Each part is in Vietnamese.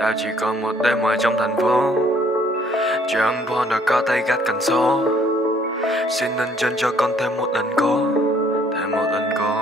tao chỉ còn một đêm ở trong thành phố. Chẳng bỏ đã có tay gắt cần số. Xin nâng chân cho con thêm một lần cố Thêm một lần cố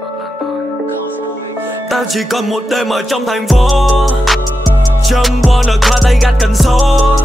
Một lần thôi. Tao chỉ còn một đêm ở trong thành phố. Chẳng bỏ đã có tay gắt cần số.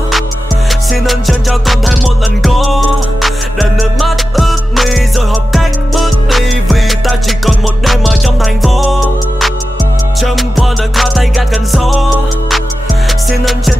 Xin nâng chân cho con thêm một lần cố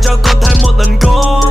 cho con thêm một lần có.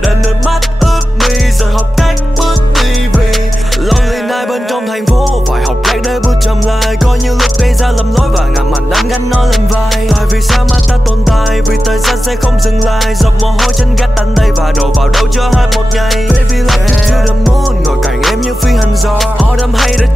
Để nước mắt ướt mi, rồi học cách bước đi Vì lonely night bên trong thành phố, Phải học cách để bước chậm lại. Có nhiều lúc gây ra lầm lỗi và ngàn mặt đang gắn nó lên vai. Tại vì sao mà ta tồn tại? Vì thời gian sẽ không dừng lại. Giọt mồ hôi chân gắt tan đây và đổ vào đâu chưa hết một ngày. Baby, love yeah.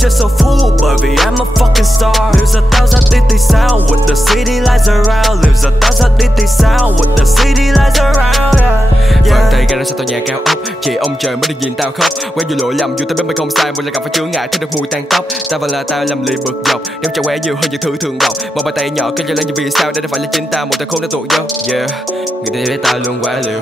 Just so fool Bởi vì I'm a fucking star. Tao ra đi thì sao With the city lights around. Tao ra đi thì sao With the city lights around yeah. Vâng tay ra sao tòa nhà cao ốc. Chỉ ông trời mới được nhìn tao khóc. Quen dù lỗi lầm dù tao biết mình không sai Một lần gặp phải chướng ngại thấy được mùi tan tóc. Tao vẫn là tao làm lì bực dọc Đem cho quẻ nhiều hơn những thứ thường đọc Một bàn tay nhỏ kêu cho lên như vì sao Đây đâu phải là chính tao một thằng khôn đã tụi dâu Yeah Người ta thấy tao luôn quá liều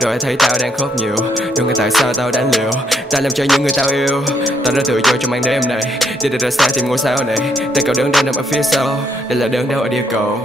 rồi thấy tao đang khóc nhiều. Đừng nghe tại sao tao đánh liều? Tao làm cho những người tao yêu. Tao đã tự do trong màn đêm này. Đi được ra xa tìm ngôi sao này. Tay cậu đứng đang nằm ở phía sau. Đây là đớn đau ở địa cầu.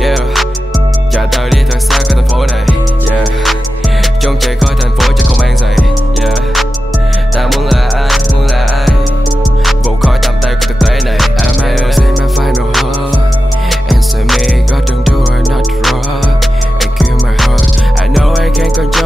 Yeah. Chờ tao đi thật xa khỏi thành phố này.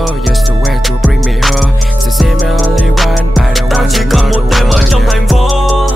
her Just to wait to bring me her. She say only one I don't Tao chỉ còn một đêm ở trong thành phố.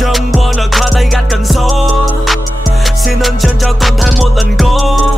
Trong wanna khóa tay gạt cần số Xin ơn chân cho con thêm một lần cố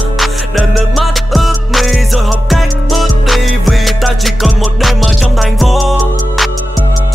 Để nước mắt ướt mi rồi học cách bước đi Vì ta chỉ còn một đêm ở trong thành phố.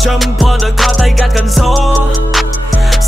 Trong wanna khóa tay gạt cần số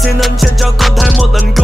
Xin ơn chân cho con thêm một lần cố